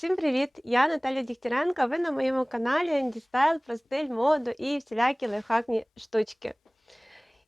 Всім привіт! Я Наталя Дігтяренко. Ви на моєму каналі Style про стиль, моду і всілякі лайфхакні штучки.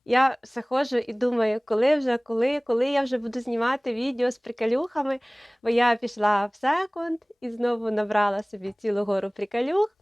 Я все ходжу і думаю, коли вже, коли, коли я вже буду знімати відео з приколюхами, бо я пішла в секонд і знову набрала собі цілу гору приколюх.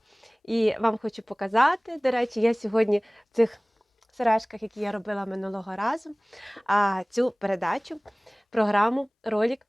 І вам хочу показати. До речі, я сьогодні в цих сережках, які я робила минулого разу, а цю передачу, програму, ролик,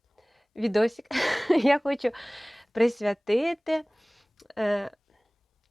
відосик я хочу присвятити е,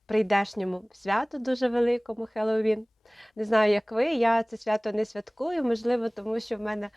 прийдешньому святу дуже великому Хеллоуін. Не знаю, як ви, я це свято не святкую, можливо, тому що в мене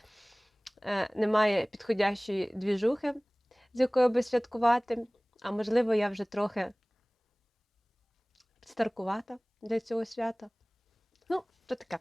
е, немає підходящої двіжухи, з якою би святкувати, а можливо, я вже трохи старкувата для цього свята. То таке.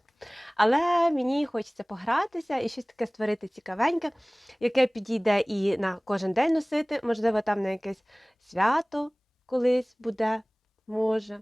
Але мені хочеться погратися і щось таке створити цікавеньке, яке підійде і на кожен день носити, можливо, там на якесь свято колись буде, може.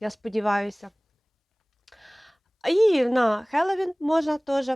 Я сподіваюся. І на Хеллоуін можна теж,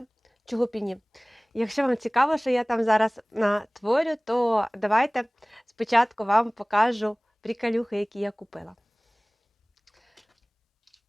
чого б і ні. Якщо вам цікаво, що я там зараз натворю, то давайте спочатку вам покажу приколюхи, які я купила.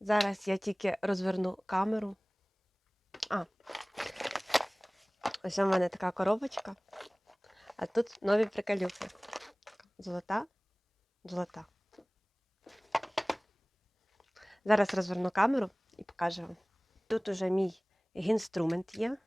Зараз я тільки розверну камеру. А, ось у мене така коробочка, а тут нові приколюхи. Золота, золота. Зараз розверну камеру і покажу вам. Тут уже мій інструмент є.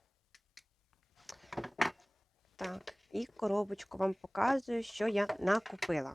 Так, і коробочку вам показую, що я накупила.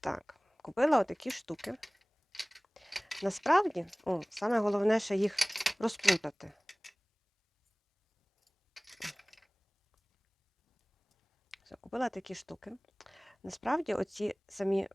Так, купила отакі штуки. Насправді, о, саме головне, що їх розплутати. Все, купила такі штуки. Насправді, оці самі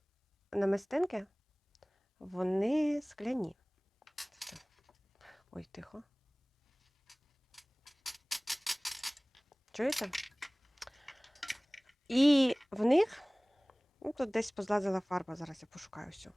намистинки, вони скляні. Ой, тихо. Чуєте? І в них, ну, тут десь позлазила фарба, зараз я пошукаю всю.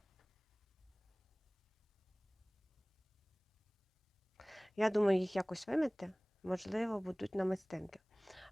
Я думаю, їх якось вимити, можливо, будуть намистинки.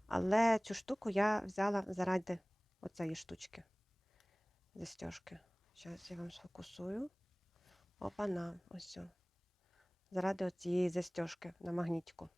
Але цю штуку я взяла заради оцеї штучки. Застежки. Зараз я вам сфокусую. Опана, ось. о. Заради оцієї застежки на магнітику.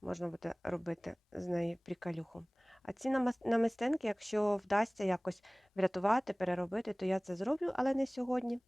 Можна буде робити з неї приколюху. А ці намистинки, якщо вдасться якось врятувати, переробити, то я це зроблю, але не сьогодні.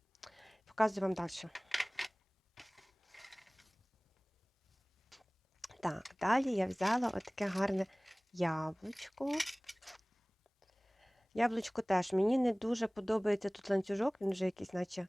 Показую вам далі. Так, далі я взяла отаке гарне яблучко. Яблучко теж мені не дуже подобається тут ланцюжок, він вже якийсь, наче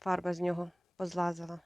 фарба з нього позлазила.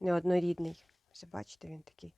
Неоднорідний. Ось бачите, він такий.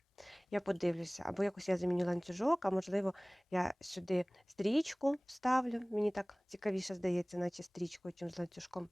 Я подивлюся, або якось я заміню ланцюжок, а можливо, я сюди стрічку вставлю. Мені так цікавіше здається, наче стрічкою, чим з ланцюжком.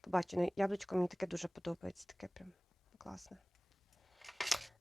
Побачу, ну, яблучко мені таке дуже подобається, таке прям класне.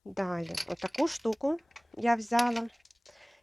Далі, отаку штуку я взяла.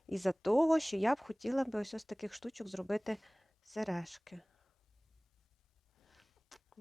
Із-за того, що я б хотіла би ось з таких штучок зробити сережки.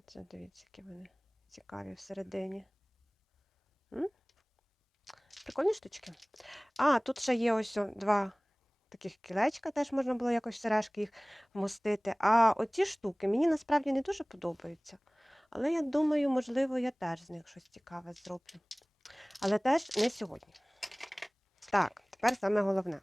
Це дивіться, які вони цікаві всередині. М? Прикольні штучки. А, тут ще є ось два таких кілечка, теж можна було якось сережки їх вмостити. А оці штуки мені насправді не дуже подобаються. Але я думаю, можливо, я теж з них щось цікаве зроблю. Але теж не сьогодні. Так, тепер саме головне.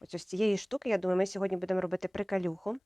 Ось з цієї штуки, я думаю, ми сьогодні будемо робити приколюху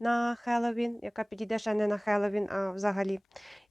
на Хеллоуін, яка підійде ще не на Хеллоуін, а взагалі.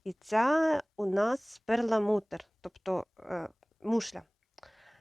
І це у нас перламутр, тобто е, мушля,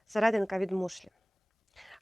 серединка від мушлі.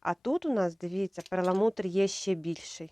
А тут у нас, дивіться, перламутр є ще більший.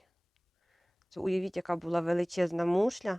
Це уявіть, яка була величезна мушля,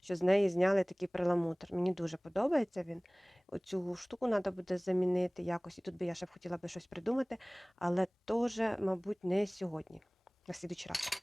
що з неї зняли такий перламутр. Мені дуже подобається він. Оцю штуку треба буде замінити якось. І тут би я ще б хотіла би щось придумати, але теж, мабуть, не сьогодні, на слідучий раз.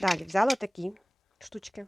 Далі взяла такі штучки.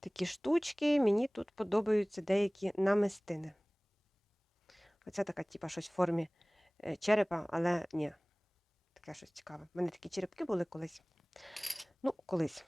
Такі штучки, мені тут подобаються деякі намистини. Оце така, типа, щось в формі е, черепа, але ні. Таке щось цікаве. У мене такі черепки були колись. Ну, колись.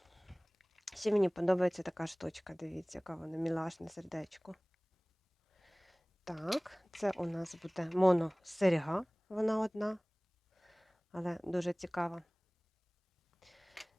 Ще мені подобається така штучка, дивіться, яка вона мілашне сердечко. Так, це у нас буде моносеріга, вона одна, але дуже цікава.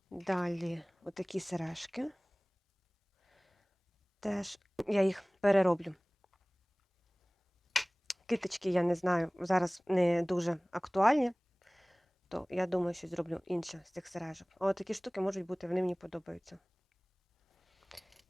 Далі отакі сережки. Теж я їх перероблю. Киточки, я не знаю, зараз не дуже актуальні, то я думаю, що зроблю інше з цих сережок. Але такі штуки можуть бути, вони мені подобаються.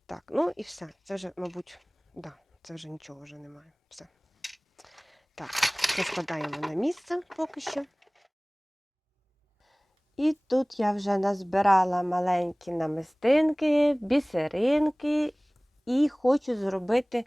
Так, ну і все. Це вже, мабуть, да, це вже нічого вже немає. Все. Так, це складаємо на місце поки що. І тут я вже назбирала маленькі намистинки, бісеринки і хочу зробити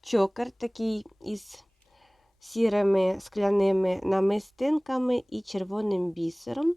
чокер такий із сірими скляними намистинками і червоним бісером.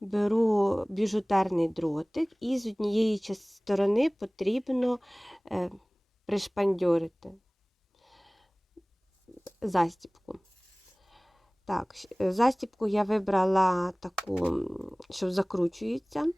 Беру біжутерний дротик, і з однієї сторони потрібно е, пришпандьорити застіпку. Так, е, застіпку я вибрала таку, що закручується.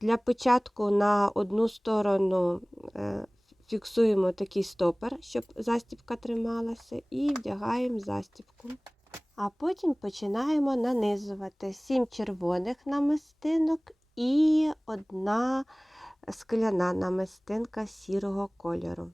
Для початку на одну сторону е, фіксуємо такий стопер, щоб застіпка трималася, і вдягаємо застіпку. А потім починаємо нанизувати 7 червоних намистинок і одна скляна намистинка сірого кольору.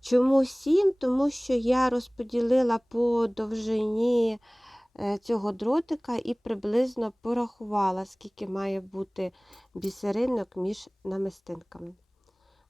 Чому 7? Тому що я розподілила по довжині е, цього дротика і приблизно порахувала, скільки має бути бісеринок між намистинками.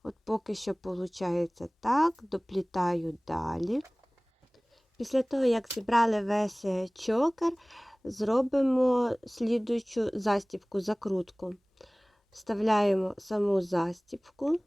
От поки що виходить так, доплітаю далі. Після того, як зібрали весь е, чокер, зробимо слідуючу застібку, закрутку. Вставляємо саму застібку,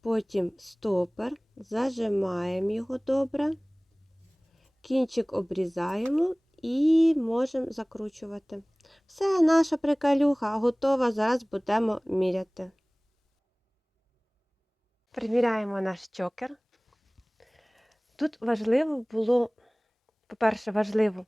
потім стопер, зажимаємо його добре, кінчик обрізаємо і можемо закручувати. Все, наша приколюха готова, зараз будемо міряти. Приміряємо наш чокер. Тут важливо було, по-перше, важливо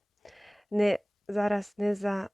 не зараз не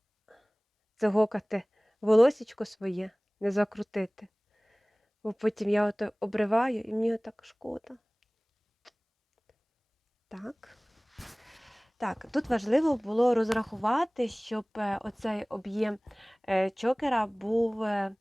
загокати волосічко своє, не закрутити. Бо потім я ото обриваю і мені так шкода. Так. Так, тут важливо було розрахувати, щоб е, оцей об'єм е, чокера був е,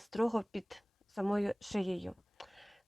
строго під самою шиєю.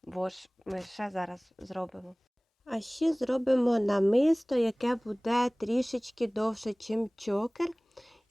Бо ж ми ще зараз зробимо. А ще зробимо намисто, яке буде трішечки довше, ніж чокер,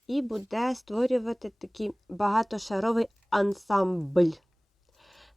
і буде створювати такий багатошаровий ансамбль.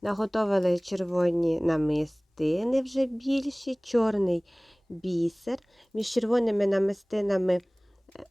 Наготовили червоні намистини вже більші, чорний бісер. Між червоними намистинами е,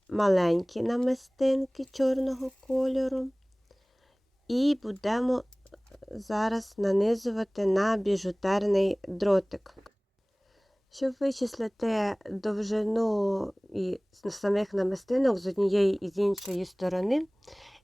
маленькі намистинки чорного кольору. І будемо зараз нанизувати на біжутерний дротик. Щоб вичислити довжину і самих намистинок з однієї і з іншої сторони,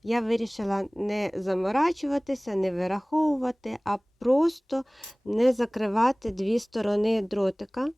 я вирішила не заморачуватися, не вираховувати, а просто не закривати дві сторони дротика.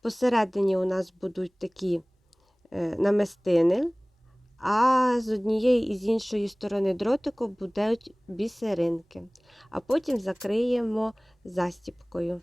Посередині у нас будуть такі е, намистини, а з однієї і з іншої сторони дротику будуть бісеринки. А потім закриємо застіпкою.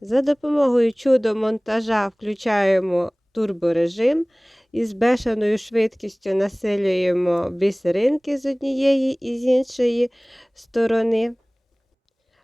За допомогою чудо-монтажа включаємо турборежим і з бешеною швидкістю насилюємо бісеринки з однієї і з іншої сторони.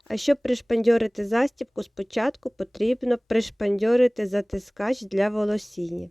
А щоб пришпандьорити застібку, спочатку потрібно пришпандьорити затискач для волосіння.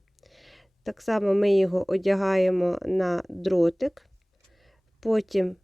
Так само ми його одягаємо на дротик, потім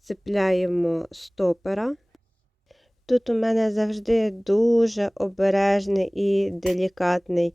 цепляємо стопера. Тут у мене завжди дуже обережний і делікатний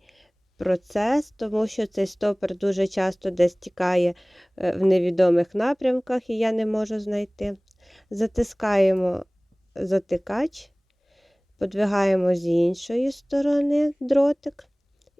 процес, тому що цей стопер дуже часто десь тікає е, в невідомих напрямках, і я не можу знайти. Затискаємо затикач, подвигаємо з іншої сторони дротик.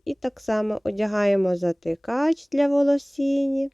І так само одягаємо затикач для волосіні,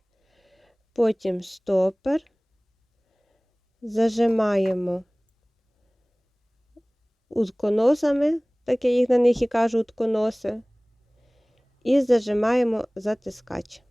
потім стопер, зажимаємо утконосами, так я їх на них і кажу утконоси, і зажимаємо затискач.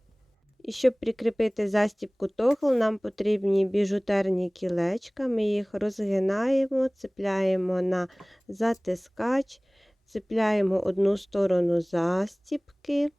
І щоб прикріпити застібку тогл, нам потрібні біжутерні кілечка. Ми їх розгинаємо, цепляємо на затискач, цепляємо одну сторону застібки,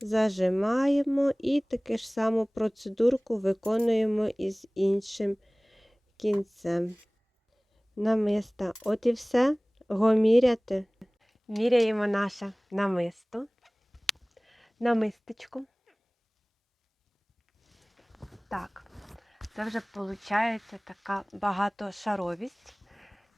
зажимаємо і таку ж саму процедурку виконуємо із іншим кінцем. Намиста. От і все. Го міряти. Міряємо наше намисто. Намистечко. Так, це вже виходить така багатошаровість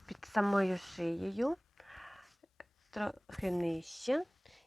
під самою шиєю, трохи нижче.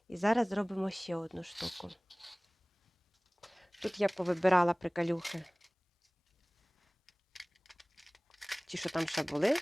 І зараз зробимо ще одну штуку. Тут я повибирала приколюхи. Ті, що там ще були.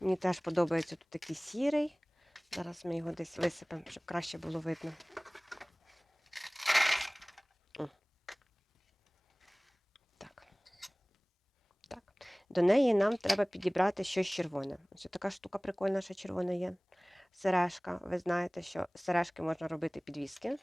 Мені теж подобається тут такий сірий. Зараз ми його десь висипемо, щоб краще було видно. Так. Так. До неї нам треба підібрати щось червоне. Ось така штука прикольна, що червона є. Сережка. Ви знаєте, що сережки можна робити підвіски.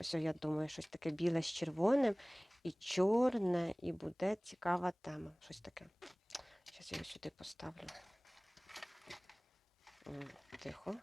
Ось я думаю, щось таке біле з червоним і чорне, і буде цікава тема. Щось таке. Зараз я його сюди поставлю. Тихо.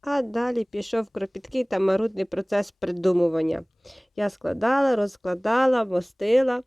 А далі пішов кропіткий та марудний процес придумування. Я складала, розкладала, мостила,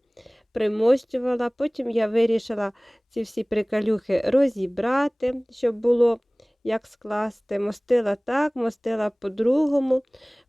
примостювала. Потім я вирішила ці всі приколюхи розібрати, щоб було як скласти. Мостила так, мостила по-другому.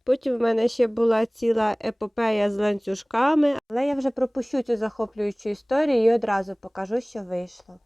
Потім в мене ще була ціла епопея з ланцюжками, але я вже пропущу цю захоплюючу історію і одразу покажу, що вийшло.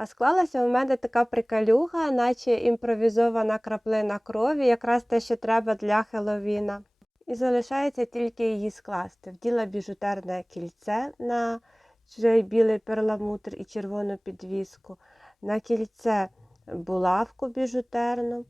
А склалася у мене така приколюха, наче імпровізована краплина крові, якраз те, що треба для Хеловіна. І залишається тільки її скласти. Вділа біжутерне кільце на цей білий перламутр і червону підвіску, на кільце булавку біжутерну,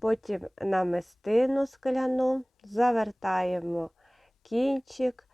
потім намистину скляну, завертаємо кінчик,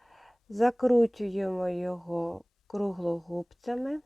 закручуємо його круглогубцями.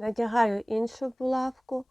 Надягаю іншу булавку,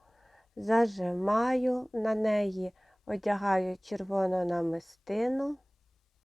зажимаю, на неї одягаю червону намистину,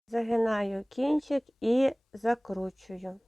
загинаю кінчик і закручую.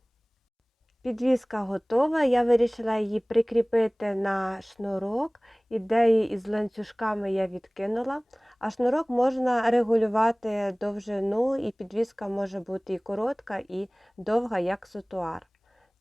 Підвіска готова, я вирішила її прикріпити на шнурок. Ідеї із ланцюжками я відкинула, а шнурок можна регулювати довжину, і підвіска може бути і коротка, і довга, як сутуар.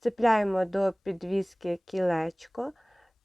Цепляємо до підвіски кілечко,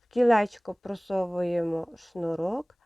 в кілечко просовуємо шнурок.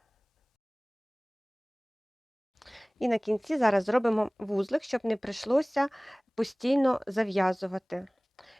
І на кінці зараз зробимо вузлик, щоб не прийшлося постійно зав'язувати.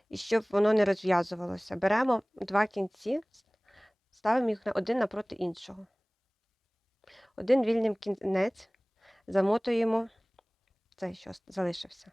І щоб воно не розв'язувалося. Беремо два кінці, ставимо їх один напроти іншого. Один вільним кінець замотуємо цей, що залишився.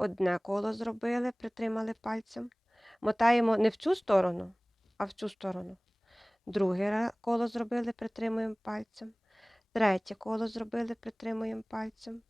Одне коло зробили, притримали пальцем. Мотаємо не в цю сторону, а в цю сторону. Друге коло зробили, притримуємо пальцем. Третє коло зробили, притримуємо пальцем.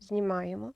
Знімаємо.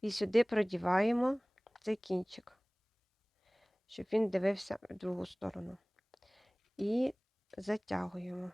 І сюди продіваємо цей кінчик, щоб він дивився в другу сторону. І затягуємо.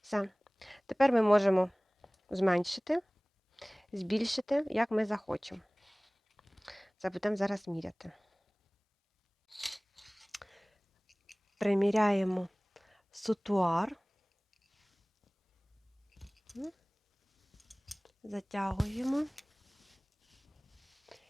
Все. Тепер ми можемо зменшити, збільшити, як ми захочемо. Це будемо зараз міряти. Приміряємо сутуар. Затягуємо.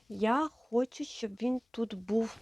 Я хочу, щоб він тут був,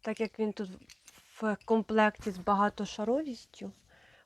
так як він тут в комплекті з багатошаровістю,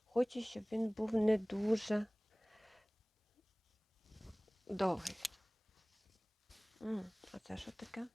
хочу, щоб він був не дуже довгий. А це що таке?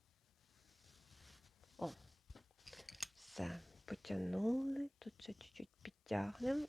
О, все, потягнули. Тут ще чуть-чуть підтягнемо.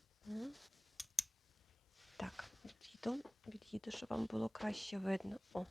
Так, від'їду, від'їду, щоб вам було краще видно. О.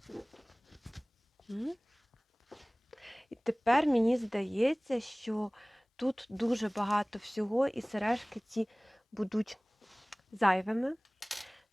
І тепер мені здається, що тут дуже багато всього, і сережки ці будуть зайвими.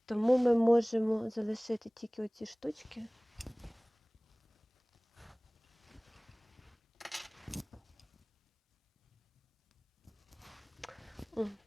Тому ми можемо залишити тільки оці штучки.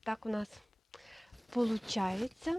Так у нас виходить.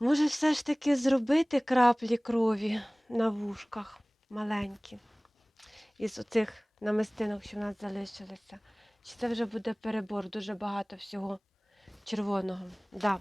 Може, все ж таки зробити краплі крові на вушках маленькі. Із оцих намистинок, що в нас залишилися, Чи це вже буде перебор, дуже багато всього червоного. Да.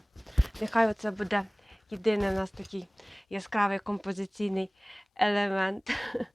Нехай оце буде єдиний у нас такий яскравий композиційний елемент.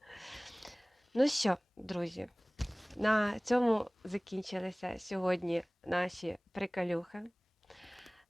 Ну що, друзі, на цьому закінчилися сьогодні наші приколюхи.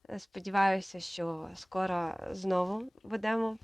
Е, Сподіваюся, що скоро знову будемо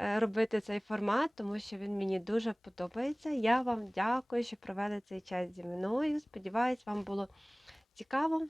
е, робити цей формат, тому що він мені дуже подобається. Я вам дякую, що провели цей час зі мною. Сподіваюсь, вам було цікаво.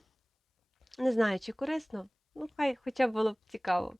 Не знаю, чи корисно, ну хай хоча б було б цікаво.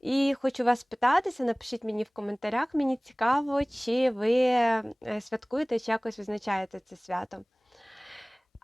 І хочу вас питатися, напишіть мені в коментарях, мені цікаво, чи ви е, святкуєте, чи якось відзначаєте це свято.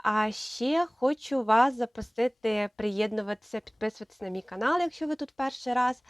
А ще хочу вас запросити приєднуватися, підписуватися на мій канал, якщо ви тут перший раз,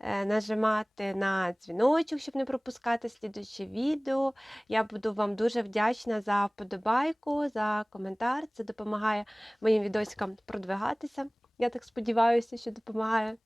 е, нажимати на дзвіночок, щоб не пропускати слідуючі відео. Я буду вам дуже вдячна за вподобайку, за коментар. Це допомагає моїм відосикам продвигатися. Я так сподіваюся, що допомагає.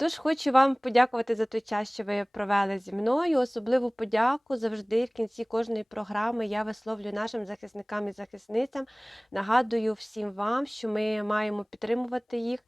Тож хочу вам подякувати за той час, що ви провели зі мною. Особливу подяку завжди в кінці кожної програми я висловлюю нашим захисникам і захисницям. Нагадую всім вам, що ми маємо підтримувати їх,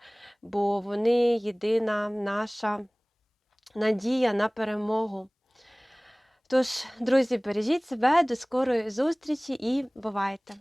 бо вони єдина наша надія на перемогу. Тож, друзі, бережіть себе, до скорої зустрічі і бувайте!